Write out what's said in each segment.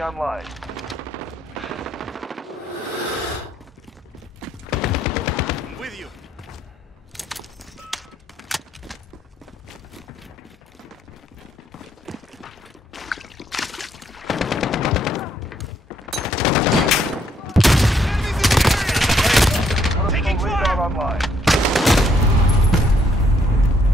UAV online. I'm with you. Taking fire! online.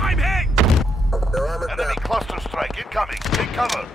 I'm hit! Enemy cluster strike incoming. Take cover.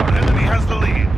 Our enemy has the lead.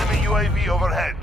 Enemy UAV overhead.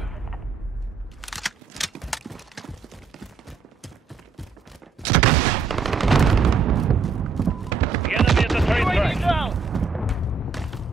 The enemy at the train track.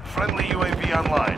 Friendly UAV online.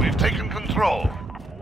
We've taken control.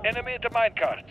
Enemy at the minecarts.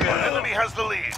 Our enemy has the lead.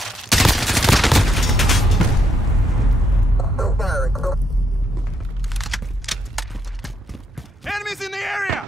Enemies in the area!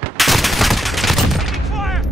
Taking fire!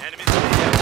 Enemies in the area.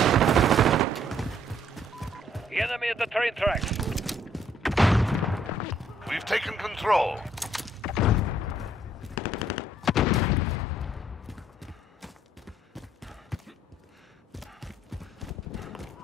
The enemy at tracks. We've taken control.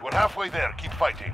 We're halfway there. Keep fighting.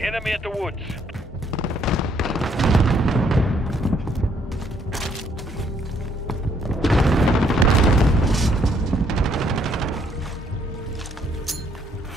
Enemy at the woods.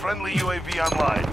Friendly UAV online.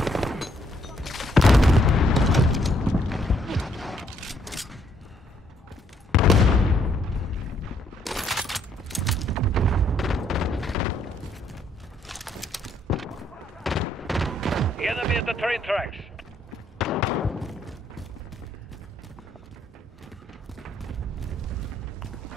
The enemy at the train tracks.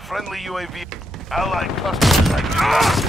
Friendly UAV. Allied cluster strike. Enemies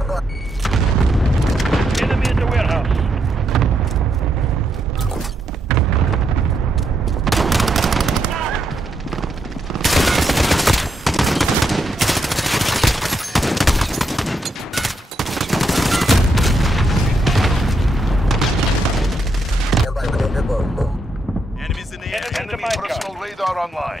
Enemy personal radar online.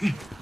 Hmm.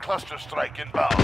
Cluster strike inbound.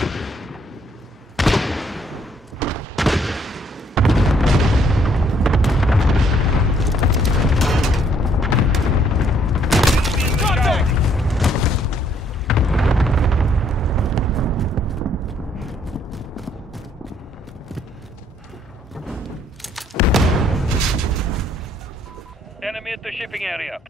Enemy at the shipping area.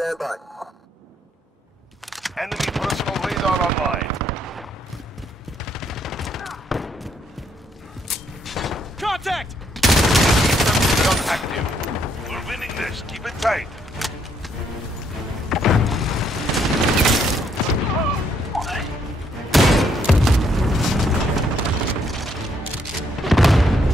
Stand. Enemy personal radar online. Contact! Gun active. We're winning this. Keep it tight.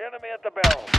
Enemy at the bell.